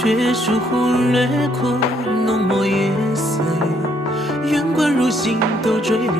却疏忽掠过浓墨夜色。远观如星斗坠落，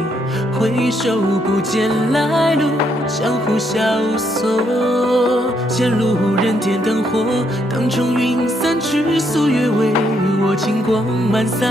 回首不见来路，江湖萧索。前路无人点灯火，当冲云散去，素月为我金光满洒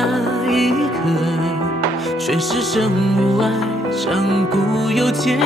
一刻，却是生无爱，长故有天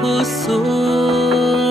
婆娑。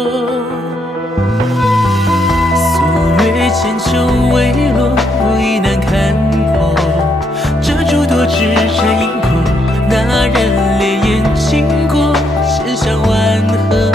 千秋未落，已难看破。这诸多纸缠因果，那人烈焰经过，千山万壑。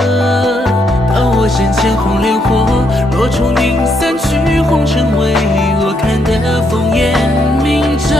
到我身前红莲火，若冲云散去，红尘为我看得烽烟明照，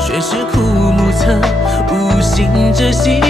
却是枯木侧，无心这行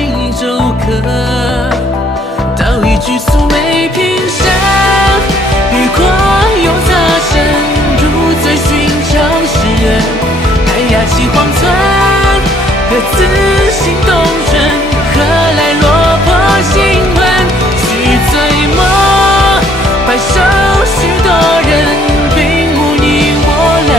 It's in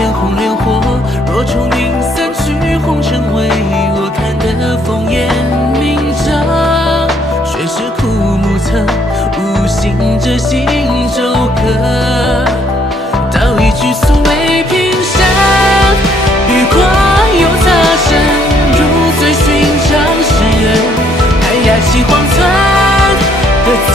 我身前红莲火，若重云散去，红尘为我看得烽烟明照，却是枯木侧，无心者惜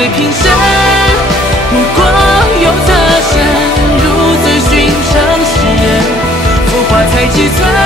被平生。如果有他生，如此寻常事，浮华才几寸。